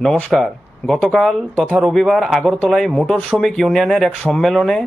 নমস্কার। গতকাল তথা রবিবার আগরতলায় মোটর শ্রমিক ইউনিয়নের এক সম্মেলনে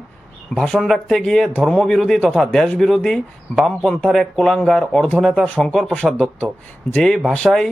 ভাষণ রাখতে গিয়ে ধর্মবিরোধী তথা দেশবিরোধী বামপন্থার এক কুলাঙ্গার অর্ধনেতা শঙ্কর প্রসাদ দত্ত, যে ভাষায়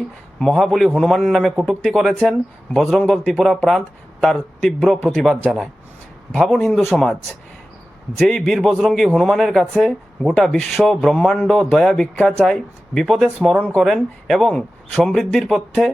মহাবলী হনুমানের নামে কটূক্তি করেছেন বজরংদল ত্রিপুরা প্রান্ত, তার তীব্র প্রতিবাদ জানায়। ভাবুন হিন্দু সমাজ, যেই বীর বজরঙ্গী হনুমানের কাছে গোটা বিশ্ব ব্রহ্মাণ্ড দয়া ভিক্ষা চায়, বিপদে স্মরণ করেন এবং সমৃদ্ধির পথে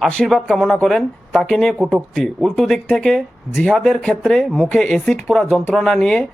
আশীর্বাদ কামনা করেন, তাকে নিয়ে কটুক্তি। উল্টো দিক থেকে জিহাদের ক্ষেত্রে মুখে অ্যাসিড পোড়া যন্ত্রণা নিয়ে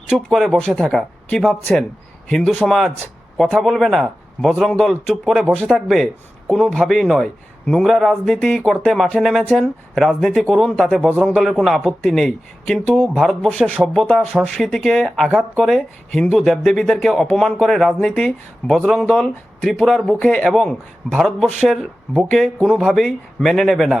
চুপ করে বসে থাকা। কি ভাবছেন? হিন্দু সমাজ কথা বলবে না? বজরং দল চুপ করে বসে থাকবে? কোনোভাবেই নয়। নোংরা রাজনীতি করতে মাঠে নেমেছেন। রাজনীতি করুন, তাতে বজরং দলের কোনো আপত্তি নেই। কিন্তু ভারতবর্ষের সভ্যতা, সংস্কৃতিকে আঘাত করে, হিন্দু দেবদেবীদেরকে অপমান করে রাজনীতি, বজরং দল ত্রিপুরার বুকে এবং ভারতবর্ষের বুকে কোনোভাবেই মেনে নেবে না।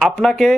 আপনাকে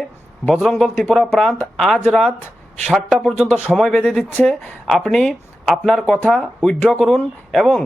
বজরং দল ত্রিপুরা প্রান্ত আজ রাত সাতটা পর্যন্ত সময় বেঁধে দিচ্ছে। আপনি আপনার কথা উইথড্র করুন এবং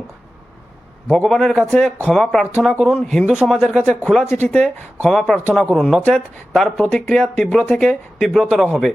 ভগবানের কাছে ক্ষমা প্রার্থনা করুন, হিন্দু সমাজের কাছে খোলা চিঠিতে ক্ষমা প্রার্থনা করুন, নচেত তার প্রতিক্রিয়া তীব্র থেকে তীব্রতর হবে।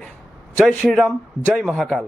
জয় শ্রীরাম, জয় মহাকাল।